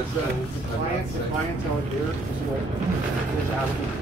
Uh, the client, the clientele here is what is asking.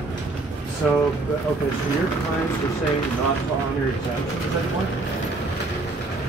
So, okay, so your clients are saying not to honor exemptions anymore?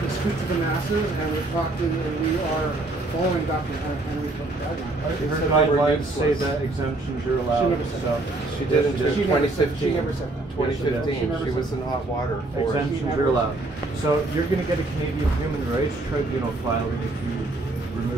We speak to the masses and we're talking, and we are following Dr. Henry from guidelines. Her said they were guidelines say that exemptions are allowed, never said so. She did in Yes, she never said- 2015. she never said that. Yes, she 2015. She She was in hot water for it. Exemptions are allowed. So you're gonna get a Canadian Human Rights Tribunal filing if you remove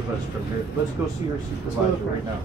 us from here. Let's go see your go supervisor right now.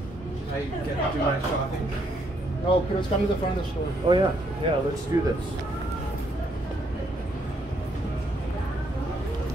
I get to do my shopping. Oh, no, let's come to the front of the store. Oh, yeah, yeah, let's do this.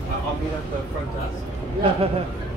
I'll meet at the front desk. Yeah.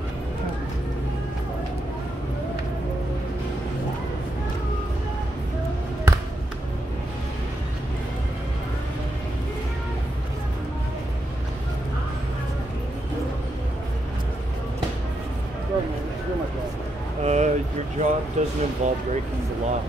Uh, your job doesn't involve breaking the law.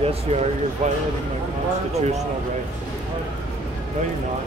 Yes, you are. You're violating my constitutional rights. No, you're not.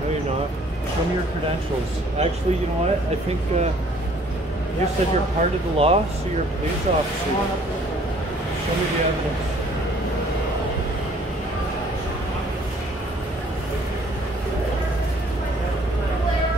No, you're not. Show me your credentials. Actually, you know what? I think uh, you said you're part of the law, so you're a police officer. Show me the evidence.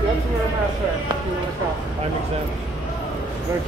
You have to wear a mask, sir, if you want I'm exempt. Your?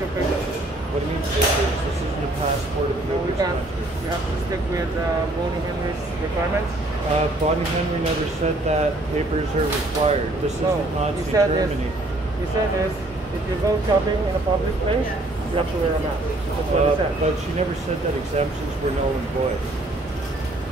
What do you mean papers? This isn't a passport No, we can't. You have to stick with uh, Bonnie Henry's requirements. Uh, Bonnie Henry never said that papers are required. This No, isn't he Nazi said this. Germany. He said this. If you go shopping in a public place, you have to wear a mask. Uh, he said. but she never said that exemptions were null and void.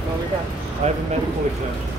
No, we can't. I have a medical exemption.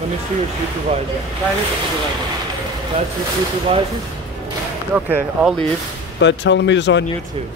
Let me see your supervisor. Sign it if you like it. That's your supervisor? Okay, I'll leave. But tell him he's on YouTube.